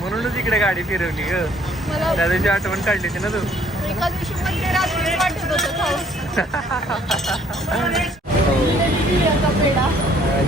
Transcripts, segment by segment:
म्हणूनच इकडे गाडी फिरवली ग. त्या दिवशी आठवण काढली होती ना तू. एका दिवशी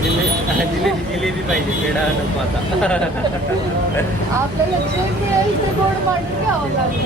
जिलेबी पाहिजे पेढा नको आता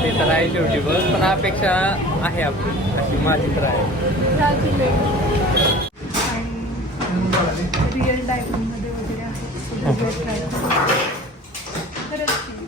ते तर आहे शेवटी बस पण अपेक्षा आहे आपली. अशी माझी तर आहे. रिअल डायमंडमध्ये वगैरे आहे खरंच की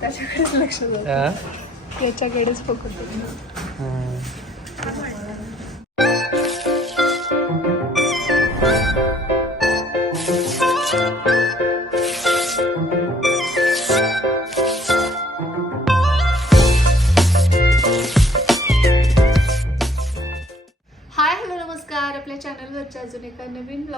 त्याच्याकडेच लक्ष जातं याच्याकडेच फक्त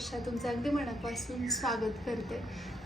ब्लॉगमध्ये तुमचं अगदी मनापासून स्वागत करते.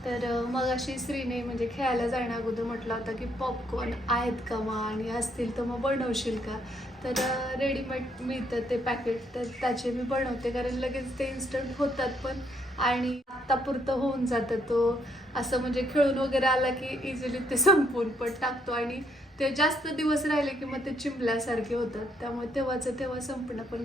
तर मग अशी स्त्रीने म्हणजे खेळायला जाण्या अगोदर म्हटलं होतं की पॉपकॉर्न आहेत का मग आणि असतील तर मग बनवशील का? तर रेडीमेड मिळतं ते पॅकेट तर त्याचे मी बनवते कारण लगेच ते इन्स्टंट होतात पण आणि आत्तापुरतं होऊन जातं तो. असं म्हणजे खेळून वगैरे आला की इझिली ते संपून पण टाकतो आणि ते जास्त दिवस राहिले की मग ते चिंबल्यासारखे होतात. त्यामुळे तेव्हाचं तेव्हा संपणं पण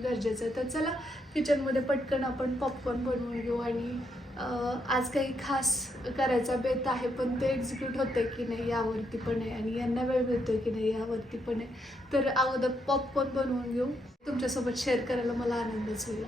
गरजेचं आहे. तर चला किचनमध्ये पटकन आपण पॉपकॉर्न बनवून घेऊ आणि आज काही खास करायचा बेत आहे पण ते एक्झिक्यूट होते की नाही यावरती पण आहे आणि यांना वेळ मिळतोय की नाही यावरती पण आहे. तर अगोदर पॉपकॉर्न बनवून घेऊ. तुमच्यासोबत शेअर करायला मला आनंदच होईल.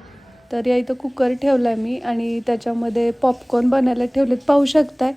तर या इथं कुकर ठेवला आहे मी आणि त्याच्यामध्ये पॉपकॉर्न बनायला ठेवलेत. पाहू शकताय.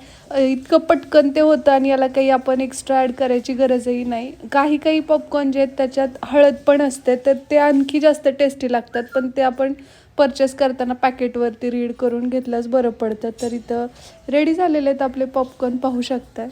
इतकं पटकन ते होतं आणि याला काही आपण एक्स्ट्रा ॲड करायची गरजही नाही. काही काही पॉपकॉर्न जे आहेत त्याच्यात हळद पण असते तर ते आणखी जास्त टेस्टी लागतात. पण ते आपण परचेस करताना पॅकेटवरती रीड करून घेतल्यास बरं पडतं. तर इथं रेडी झालेले आहेत आपले पॉपकॉर्न पाहू शकताय.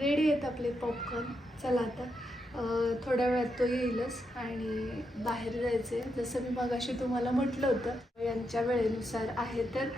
रेडी आहेत आपले पॉपकॉर्न चला आता. थोड्या वेळात तो येईलच आणि बाहेर जायचं आहे जसं मी मगाशी तुम्हाला म्हटलं होतं यांच्या वेळेनुसार आहे तर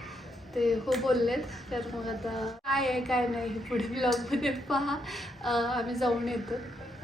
ते हो बोललेत. तर मग आता काय आहे काय नाही हे पुढे ब्लॉगमध्ये पहा. आम्ही जाऊन येतो.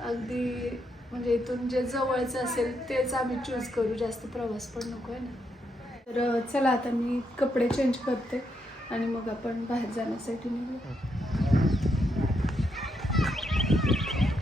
अगदी म्हणजे इथून जे जवळचं असेल तेच आम्ही चूज करू. जास्त प्रवास पण नको आहे ना. तर चला आता मी कपडे चेंज करते आणि मग आपण बाहेर जाण्यासाठी निघू.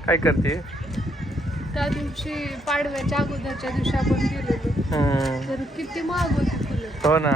काय करते? त्या दिवशी पाडव्याच्या अगोदरच्या दिवशी आपण गेलेलो. तर किती महाग होती फुलं. हो ना.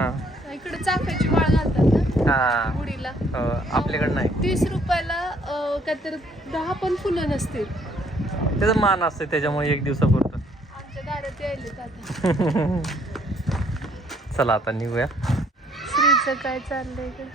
इकडे चाफ्याची माळ घालतात ना हा. गुढीला. हो, आपल्याकडे नाही. तीस रुपयाला अं, काहीतरी दहा पण फुलं नसतील. त्याचा मान असते त्याच्यामुळे एक दिवसापुरतं. आमच्या दारात यायलेत आता. चला आता निघूया. श्रीचं काय चाललंय ग?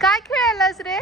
काय खेळायलास रे?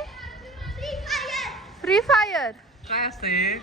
फ्री फायर काय असतंय?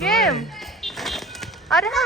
गेम. अरे हा.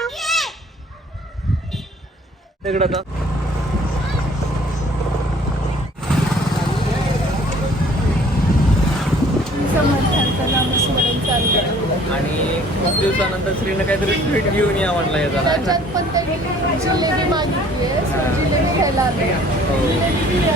चाललंय आणि खूप दिवसानंतर श्रीनं काहीतरी स्वीट घेऊन या म्हणला येतात त्याच्यात पण त्यांनी जिलेबी मागितली जिलेबी खायला आले.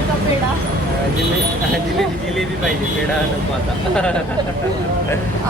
का पेढा? जिलेबी जिलेबी जिलेबी पाहिजे पेढा नको आता.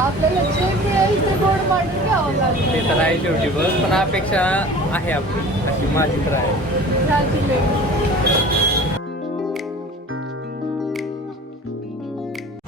आपल्याला जे मिळेल ते गोड मांडून घ्यावं ते तर आहे शेवटी बस पण अपेक्षा आहे आपली अशी माझी तर आहे.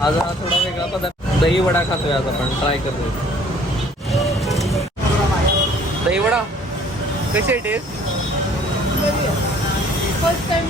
आज हा थोडा वेगळा पदार्थ दही वडा खातोय आज आपण ट्राय करतोय. दही वडा? कशी आहे टेस्ट फर्स्ट टाइम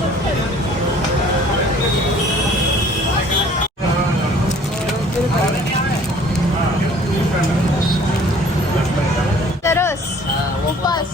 तरस उपास.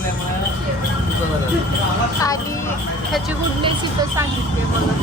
आणि ह्याची गुडनेस इथं सांगितले मला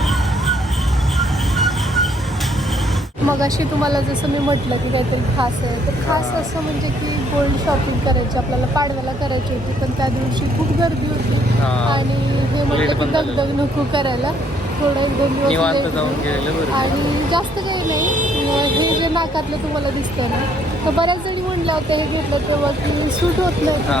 मग अशी तुम्हाला जसं मी म्हटलं की काहीतरी खास आहे तर खास असं म्हणजे की गोल्ड शॉपिंग करायची आपल्याला पाडव्याला करायची होती पण त्या दिवशी खूप गर्दी होती. आणि हे म्हटलं की. दगदग नको करायला. थोडं एक दोन दिवस आणि जास्त काही नाही. हे जे नाकातलं तुम्हाला दिसतं ना तर बऱ्याच जणी म्हणल्या होत्या हे घेतलं तेव्हा की सूट होत नाही हा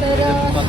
तर,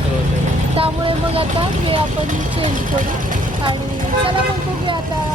होते. त्यामुळे मग आता हे आपण चेंज करू. आणि चला मग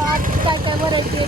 काय काय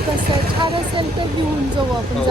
कसं छान असेल तर घेऊन जाऊ आपण हो.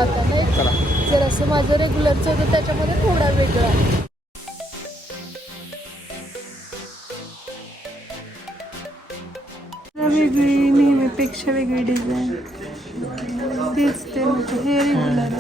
जर असं माझं त्याच्यामध्ये थोडा आहे. वेगळी नेहमीपेक्षा वेगळी डिझाईन तेच ते हे रेग्युलर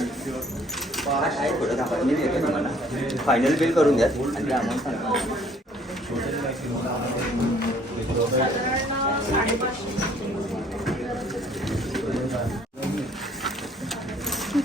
फायनल बिल करून द्या आणि आम्हाला सांगा.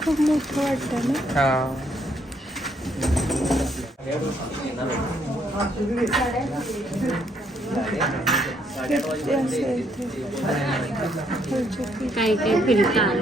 खूप मोठं वाटतं ना? हा. काही काही फिरतात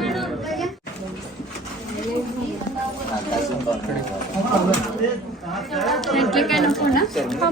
म्हटलं काय नको ना? हा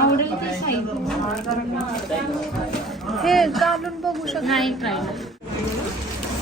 आवडेल ते साईज हे घालून बघू शकतो. नाही ट्राय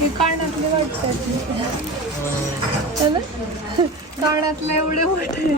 हे कानातले वाटतात. है ना? कानातले एवढे मोठे.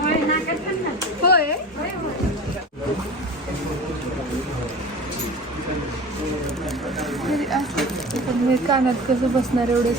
होय. हे कानात कसं बसणार एवढे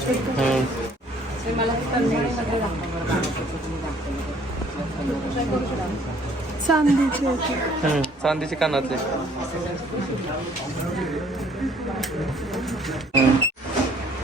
चांदीचे होते. चांदीचे कानातले.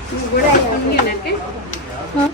घालून हा?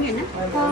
घे ना. हा.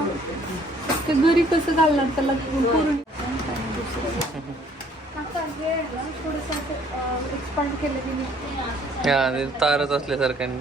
ते घरी कसं घालणार? त्याला पुरण की तारच असल्यासारखं.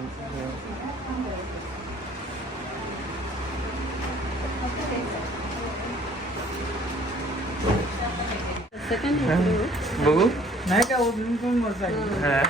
का बघू. नाही. हा.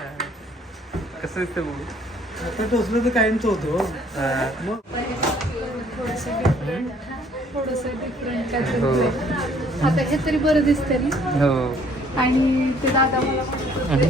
कसं दिसतं बघू. आता टोचलं तर कायमच होतो हा. मग थोडंसं डिफरंट थोडंसं डिफरंट काय. आता हे तरी बरं दिसतं ना? हो. आणि ते दादा मला म्हणत होते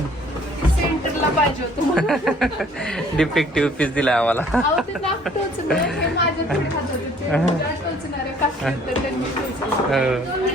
सेंटरला पाहिजे होतं. डिफेक्टिव्ह पीस दिला आम्हाला. अहो ते नाक टोचलं हे माझ्या थोडी हात होते. ते तुझ्या टोचणारे काकी होते त्यांनी टोचलं हो.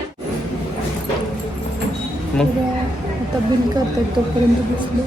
मग आता बिल करतात तोपर्यंत बसलो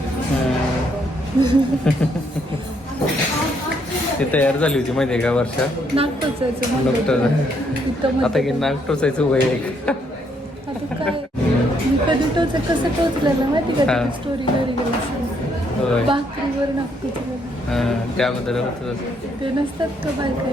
ती तयार झाली होती माहिती आहे का वर्षा? नाक टोचायचं म्हणलं नाक होतं. टोचायचं. इथं आता की. नाक टोचायचं वय आहे कधी टोच कसं टोचलेलं माहिती का. स्टोरी घरी गेला असेल होय. भाकरीवर नाक टोचलेलं. हा, त्या अगोदर होतं तसं. ते नसतात का बायका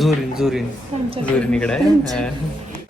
झुरीन झुरीन. झुरीन इकडे हा.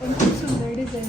खूप सुंदर डिझाईन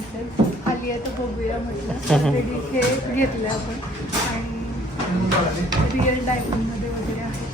आली आहे तर बघूया म्हटलं. घेतलं आपण. रिअल डायमंडमध्ये वगैरे आहे.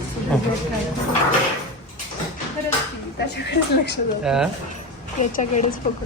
खरंच त्याच्याकडेच लक्ष जातं हा? याच्याकडेच फक्त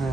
हा.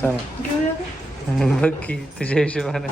चला घेऊया का? बघ की तुझ्या हिशोबाने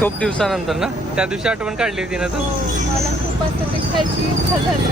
खूप दिवसानंतर ना त्या दिवशी आठवण काढली होती ना तू हो, मला खूप असं ते खायची इच्छा झाली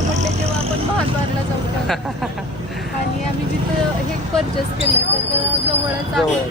म्हटलं तेव्हा आपण महाद्वारला जाऊ? आणि आम्ही जिथं हे परचेस केलं त्याच्या जवळच आहे.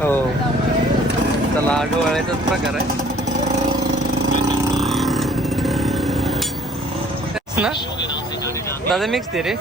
हो. त्यामुळे चला गवळ्याचाच प्रकार आहे. ना? दादा मिक्स दे रे.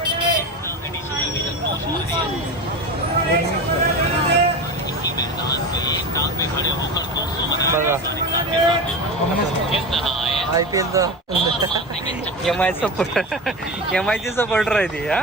बघा. I P L M I support M आयची सपोर्टर आहे ती हा?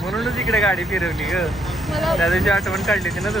म्हणूनच इकडे गाडी फिरवली ग. त्या दिवशी आठवण काढली होती ना तू.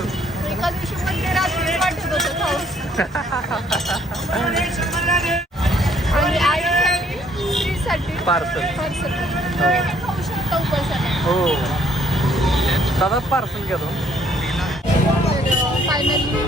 एका दिवशी म्हणजे रात्री वाटत होतं पार्सल. पार्सल. हो. दादा पार्सल घेतो फायनली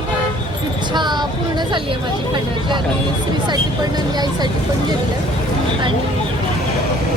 इच्छा पूर्ण झाली आहे माझी खाण्याची. आणि स्त्रीसाठी पण आणि आईसाठी पण घेतलं आणि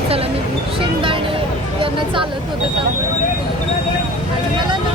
चला मी शेंगदाणे यांना चालत होते त्यामुळे. आणि मला ना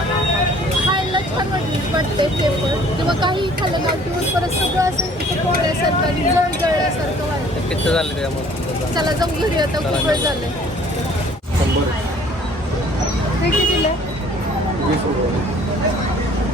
खायला छान वाटलं वाटतंय ते पण. किंवा काही खाल्लं गावठी परत सगळं असं इथं पोळ्यासारखं आणि जळ जळल्यासारखं वाटतं पिच्च झाले त्यामुळे. चला जाऊ घरी आता. खूप वेळ झाले हे कितीला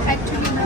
ॲक्च्युली ना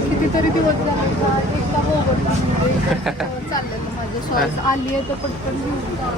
कितीतरी दिवस झाले एकदा मोबाईल चाललेलं माझं श्वास आली आहे तर पटकन घेऊन जा.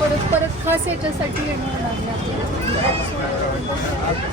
परत परत खास याच्यासाठी येणं होणार नाही आपल्याला.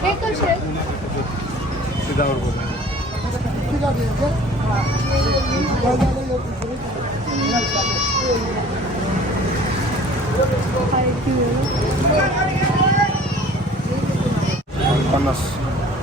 हे कसे आहेत? पन्नास.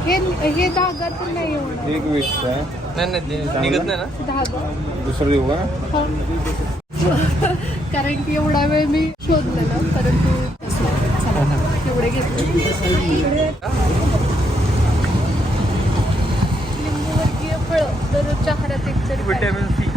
हे हे धागा तर नाही होणार एक वीस आहे. नाही नाही ते निघत नाही ना? धागा दुसरं देऊ का? हा. कारण की एवढा वेळ मी शोधलेलं परंतु चला, एवढे घेतले. लिंबूवर्गीय फळ दररोजच्या आहारात एक तरी पाहिजे. विटॅमिन सी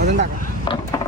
अजून टाका.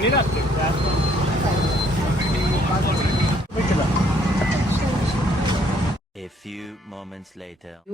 चांगली लागते. A few moments later.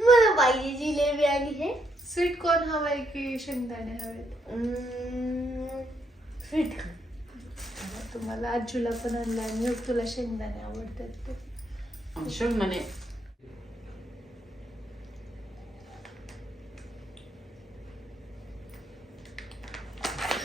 मला पाहिजे जिलेबी आणि हे. स्वीट कॉर्न हवाय की शेंगदाणे हवेत? स्वीट तुम्हाला आजूला पण आणलं आणि तुला शेंगदाणे आवडतात ते. शेंगदाणे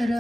तर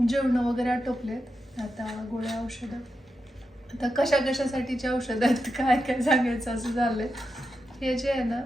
जेवणं वगैरे आटोपलेत आता गोळ्या औषधं. आता कशा कशासाठीच्या औषधं आहेत काय काय सांगायचं असं झालंय. हे जे आहे ना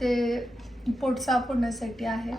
ते पोट साफ होण्यासाठी आहे.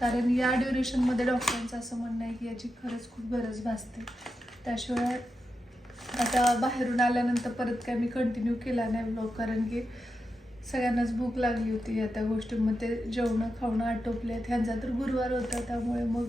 कारण या ड्युरेशनमध्ये डॉक्टरांचं असं म्हणणं आहे की याची खरंच खूप गरज भासते. त्याशिवाय आता बाहेरून आल्यानंतर परत काय मी कंटिन्यू केला नाही ब्लॉग कारण की सगळ्यांनाच भूक लागली होती या त्या गोष्टीमध्ये. जेवणं खावणं आटोपले ह्यांचा तर गुरुवार होता त्यामुळे मग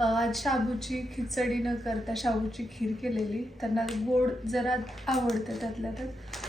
आज शाबूची खिचडी न करता शाबूची खीर केलेली. त्यांना गोड जरा आवडतं त्यातल्या त्यात.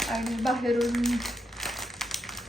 आणि बाहेरून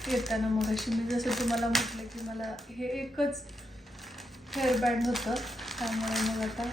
येताना मग अशी मी जसं तुम्हाला म्हटलं की मला हे एकच हेअरबँड होतं. त्यामुळे मग आता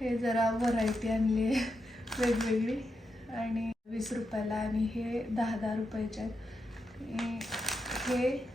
हे जरा व्हरायटी आणली आहे. वेगवेगळी. आणि वीस रुपयाला आणि हे दहा दहा रुपयाचे. आहेत हे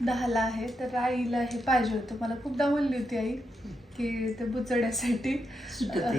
दहाला आहे. तर आईला हे पाहिजे होतं. मला खूपदा म्हणली होती आई की ते बुचड्यासाठी.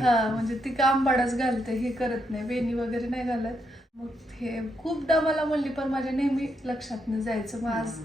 हा म्हणजे ती कामबाडाच घालते हे करत नाही. वेणी वगैरे नाही घालत. मग हे खूपदा मला म्हणली पण माझ्या नेहमी लक्षात न जायचं. मग आज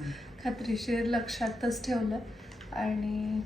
खात्रीशीर लक्षातच ठेवलं. आणि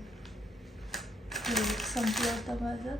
हे संपलं होतं माझं.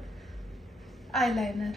आयलायनर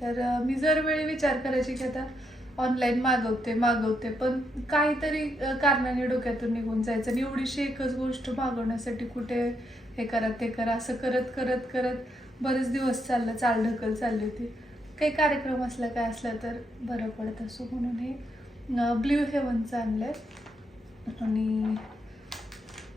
तर मी जर वेळी विचार करायची की आता ऑनलाईन मागवते मागवते पण काहीतरी कारणाने डोक्यातून निघून जायचं आणि एवढीशी एकच गोष्ट मागवण्यासाठी कुठे हे करा ते करा असं करत करत करत बरेच दिवस चाललं चाल ढकल चालली होती. काही कार्यक्रम असला काय असला तर बरं पडत. असो म्हणून हे ब्ल्यू हेवनचं आणलं आहे आणि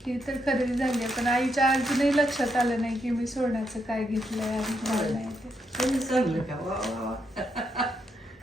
ही तर खरेदी झाली पण आईच्या अजूनही लक्षात आलं नाही की मी सोन्याचं काय घेतलंय आणि काय नाही ते. चांगलं का? वा वा वा.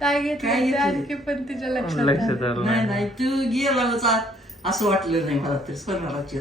काय घेतलं काय ते घेतलंय? आणखी पण तिच्या लक्षात लक्षात आलं. आलं नाही तू गेलाच आ- असं वाटलं नाही मला तरी सोनाराची.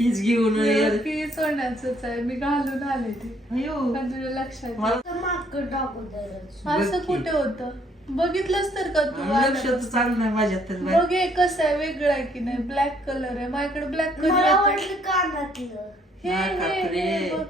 हीच घेऊन ये. की सोन्याचंच आहे. मी घालून आले ते. अयो. पण तुझ्या लक्षात मला तर मागं टाकू दरच असं. कुठे होतं? बघितलंच तर का तू लक्षात चाललं नाही माझ्या तर बाई. बघ हे कसं आहे वेगळं आहे की नाही? ब्लॅक कलर आहे. माझ्याकडे ब्लॅक मला कलर वाटलं कानातलं हे हा, हे कापरे. हे बघ.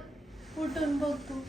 उठून बघ तू.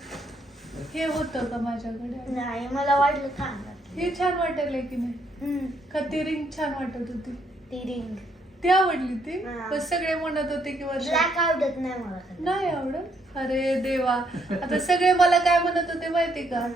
हे होतं का माझ्याकडे? नाही मला वाटलं कानातलं हे छान वाटायला की नाही? हम्म, का ती रिंग छान वाटत होती? ती रिंग ती आवडली ती? हा. पण सगळे म्हणत होते की वर्षा ब्लॅक आवडत नाही मला. नाही आवडत? अरे देवा. आता सगळे मला काय म्हणत होते माहिती का?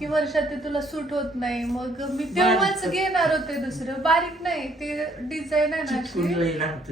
की वर्षात ते तुला सूट होत नाही. मग मी तेव्हाच घेणार होते दुसरं. बारीक नाही ते डिझाईन आहे ना अशी.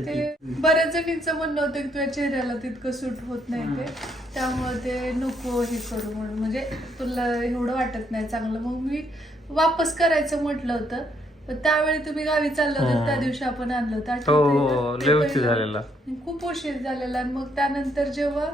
ते. बऱ्याच जणींचं म्हणणं होतं की तुझ्या चेहऱ्याला तितकं सूट होत नाही ते. त्यामुळे ते नको हे करू म्हणून. म्हणजे तुला एवढं वाटत नाही चांगलं. मग मी वापस करायचं म्हटलं होतं. पण त्यावेळी तुम्ही गावी चाललं होतं त्या दिवशी आपण आणलं होतं. हो हो झालेला. खूप उशीर झालेला. आणि मग त्यानंतर जेव्हा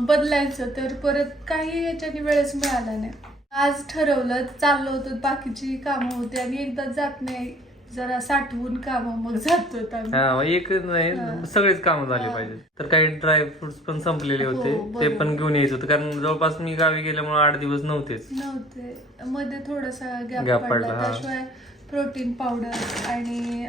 बदलायचं तर परत काही याच्याने वेळच मिळाला नाही आज ठरवलं चाललो होतो बाकीची कामं होती आणि एकदा जात नाही जरा साठवून कामं मग जातो हा एक नाही. सगळेच काम झाले. पाहिजे तर काही ड्राय फ्रुट्स पण संपलेले हो, होते ते. पण घेऊन यायचं होतं कारण जवळपास मी गावी गेल्यामुळे आठ दिवस नव्हतेच नव्हते मध्ये थोडासा गॅप पडला. त्याशिवाय प्रोटीन पावडर आणि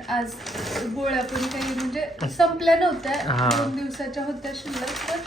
आज गोळ्या पण काही म्हणजे संपल्या नव्हत्या. दोन दिवसाच्या होत्या शिल्लक तर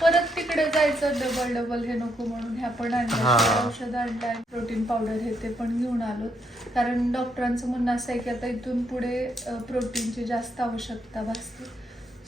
परत तिकडे जायचं डबल डबल हे नको म्हणून. ह्या पण आणल्या हा. औषध आणल्या प्रोटीन पावडर हे ते पण घेऊन आलो. कारण डॉक्टरांचं म्हणणं असं आहे की आता इथून पुढे प्रोटीनची जास्त आवश्यकता भासते.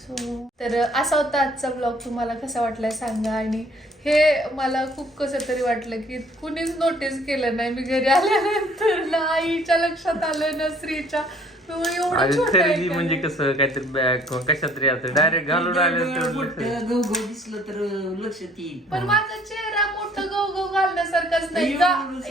सो तर असा होता आजचा ब्लॉग तुम्हाला कसा वाटलाय सांगा. आणि हे मला खूप कसं तरी वाटलं की कुणीच नोटीस केलं नाही. मी घरी आल्यानंतर ना आईच्या लक्षात आलं ना स्त्रीच्या. छोटं आहे खरेदी म्हणजे? कसं काहीतरी बॅग किंवा कशात तरी असं डायरेक्ट घालून आले दिसलं तर लक्षात येईल. पण माझा चेहरा मोठं गव गव घालण्यासारखाच नाही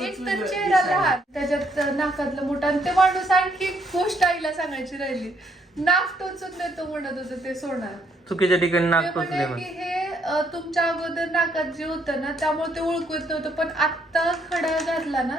एक तर चेहरा. लहान त्याच्यात नाकातलं मोठं आणि ते माणूस आणखी गोष्ट आईला सांगायची राहिली. नाक टोचून देतो म्हणत होतं ते सोनार चुकीच्या ठिकाणी ते नाक टोचले हे तुमच्या अगोदर नाकात जे होतं ना त्यामुळे ते ओळखू येत नव्हतं. पण आत्ता खडा घातला ना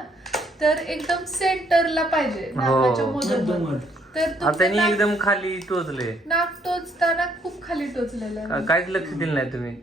तर एकदम सेंटरला पाहिजे नाकाच्या मधोमध मधोमध. तर तुमचं त्यांनी नाक- एकदम खाली टोचले नाक टोचताना खूप खाली टोचलेलं आहे. काहीच लक्ष दिलं नाही तुम्ही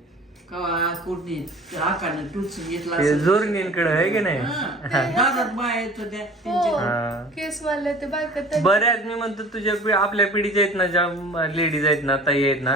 कवा कोणी आकाने टुचून घेतला ते असेल. जोरणींकडे आहे की नाही हा. दारात बाया येत होत्या त्यांच्या हो हा. केसवाले ते बायका त्या- बऱ्याच मी म्हणतो तुझ्या पि- आपल्या पिढीच्या आहेत ना ज्या लेडीज आहेत ना ताई आहेत ना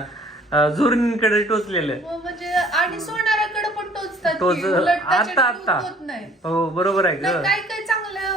झुरणींकडे टोचलेलं हो, म्हणजे आणि सोनाराकडे टोचतात टोच की, उलट त्याच्यात आता आता. होत नाही. हो बरोबर आहे नाही, ग. चांगल्या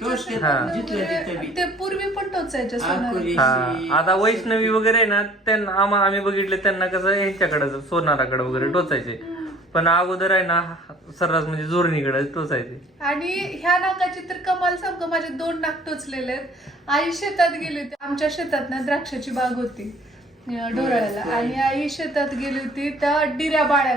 टोचते, हा. सिच्युएशन ते पूर्वी पण सोनारा. हा आता वैष्णवी वगैरे आहे ना त्यांना आम्हा आम्ही बघितले त्यांना कसं यांच्याकडे सोनाराकडे वगैरे टोचायचे. पण अगोदर आहे ना सर्रास म्हणजे जोरणीकडे टोचायचे. आणि ह्या नाकाची तर कमाल सांगतो माझे दोन नाक टोचलेले आहेत. आई शेतात गेली होती आमच्या शेतात ना द्राक्षाची बाग होती. डोराळ्याला आणि आई शेतात गेली होती त्या डिऱ्या बाळ्या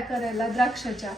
करायला द्राक्षाच्या.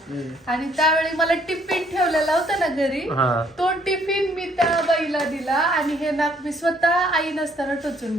आणि त्यावेळी मला टिफिन ठेवलेला होता ना घरी तो टिफिन मी त्या बाईला दिला आणि हे नाक मी स्वतः आई नसताना टोचून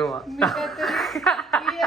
वा मी काहीतरी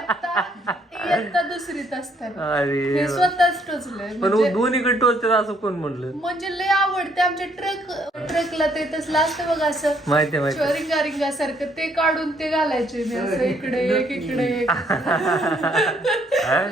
दुसरीत असताना. अरे हे. स्वतःच टोचलंय. पण म्हणजे- दोन्हीकडे टोचतात असं कोण म्हणलं म्हणजे लय आवडते आमच्या ट्रक ट्रकला ते तसलं असतं बघा असं. माहिती माहिती रिंगा रिंगा सारखं ते काढून ते घालायचे मी असं इकडे एक इकडे. एक.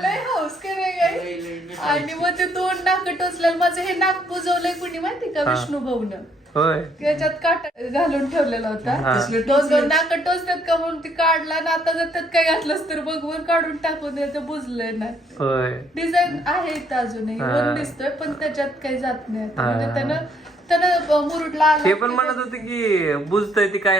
लय हौस करे गाई. आणि मग ते दोन नाक टोचलेलं माझं हे नाक बुजवलंय कुणी माहिती का विष्णू भाऊन होय. त्याच्यात काटा घालून ठेवलेला होता. हा. दोन दोन नाक टोचतात का म्हणून ती काढला ना आता जर त्यात काय घातलंस तर बघ वर काढून टाकून ते बुजलंय ना. होय. डिझाईन आहे इथं अजूनही हा. वन दिसतोय पण त्याच्यात काही जात नाही. आता. हा. म्हणजे त्यानं त्यानं मुरुडला आला. हे पण म्हणत होते की बुजतय ती काय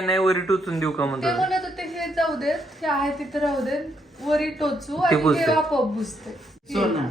नाही वरी टोचून देऊ का ते म्हणतो म्हणत होते हे जाऊ देत हे आहे तिथं राहू देत वरी टोचू ते आणि हे बुजतंय. आपोआप बुजते सोना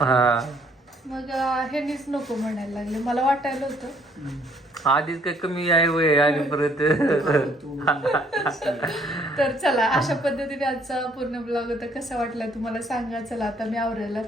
हा. मग अं, हे नीच नको म्हणायला लागले. मला वाटायला होतं. आधीच काय कमी आहे वय आणि परत तर चला अशा पद्धतीने आजचा पूर्ण ब्लॉग होता. कसा वाटला तुम्हाला सांगा? चला आता मी आवरायला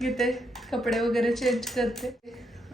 घेते. कपडे वगैरे चेंज करते.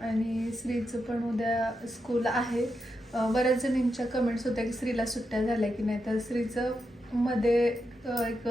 आणि श्रीचं पण उद्या स्कूल आहे. बऱ्याच जणींच्या कमेंट्स होत्या की स्त्रीला सुट्ट्या झाल्या की नाही. तर स्त्रीचं मध्ये एक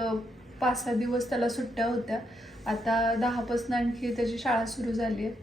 पाच सहा दिवस त्याला सुट्ट्या होत्या. आता दहापासून आणखी त्याची शाळा सुरू झाली आहे.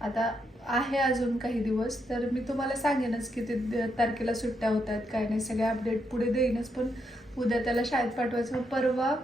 आता आहे अजून काही दिवस तर मी तुम्हाला सांगेनच की ते द- तारखेला सुट्ट्या होत आहेत काय नाही सगळे अपडेट पुढे देईनच पण उद्या त्याला शाळेत पाठवायचं मग परवा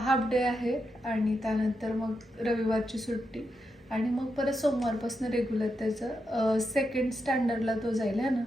हाफ डे आहे आणि त्यानंतर मग रविवारची सुट्टी आणि मग परत सोमवारपासून रेग्युलर त्याचं सेकंड स्टँडर्डला तो जाईल है ना?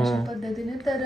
अशा. पद्धतीने. तर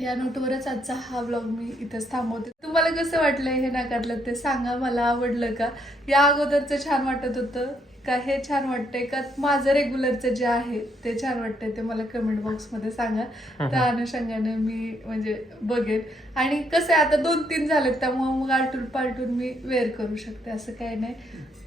या नोटवरच आजचा हा ब्लॉग मी इथंच थांबवते. तुम्हाला कसं वाटलं हे नाकारलं ते सांगा मला आवडलं का? या अगोदरचं छान वाटत होतं. का हे छान वाटतंय का? माझं रेग्युलरचं जे आहे ते छान वाटतंय. ते मला कमेंट बॉक्समध्ये सांगा. त्या अनुषंगाने मी म्हणजे बघेन. आणि कसं आहे आता दोन तीन झालेत त्यामुळे मग आलटून पालटून मी वेअर करू शकते असं काही नाही.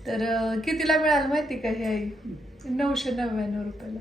तर कितीला मिळालं माहिती का हे आई? नऊशे नव्याण्णव रुपयाला.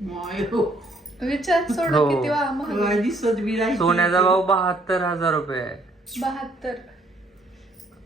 माय. हो. विचार सोडून हो. किती वा सोन्याचा भाव बहात्तर हजार रुपये आहे. बहात्तर.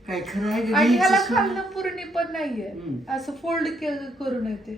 काय खरं आहे का? आणि ह्याला? खालनं पुरणी पण नाहीये हम्म. असं फोल्ड करून येते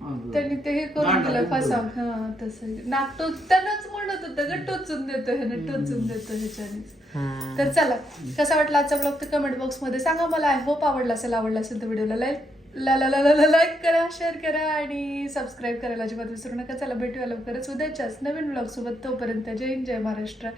अगं. त्यांनी ते हे करून दांडा दिलं उघडून. फसाव हा तसं नाक टोच त्यानंच म्हणत होतं ग टोचून देतो ह्यानं टोचून देतो ह्याच्यानेच हम्म. तर चला कसा वाटला आजचा ब्लॉग तर कमेंट बॉक्समध्ये सांगा मला आय होप आवडला असेल आवडला असेल तर व्हिडिओला लाईक ला ला ला ला ला लाईक करा शेअर करा आणि सबस्क्राईब करायला अजिबात विसरू नका चला भेटूया लवकरच उद्याच्याच नवीन ब्लॉग सोबत तोपर्यंत जय हिंद जय महाराष्ट्र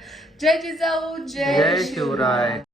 जय जिजाऊ जय शिवराय